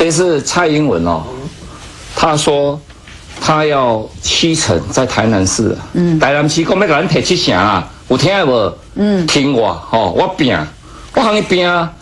这是蔡英文哦，他说他要七成在台南市，嗯，台南市讲要给咱提七成啊，有听无？嗯，听我吼，我拼，我喊你拼啊，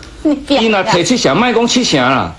伊若提七成，卖讲七成啦，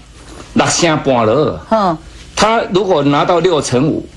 六成半了。嗯，他如果拿到六成五，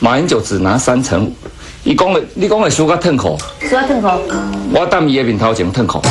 马英九只拿三成五，伊讲的，你讲的输个痛苦，输个痛苦，我当伊的面头前吞口。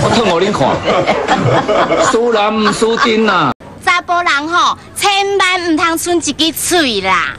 我吞我恁看，输人唔输阵啊！查甫人吼，千万唔通剩一支嘴啦！